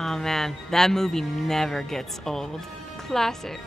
Oh man, that movie never gets old. Classic.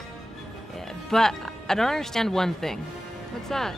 Yeah, but I don't understand one thing. What's that?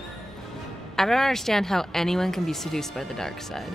I don't understand how anyone can be seduced by the dark side.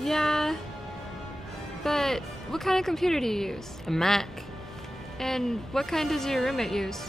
Yeah. But what kind of computer do you use? A Mac. And what kind does your roommate use?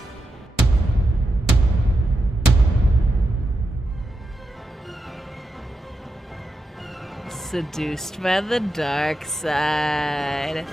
Seduced by the dark side.